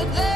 they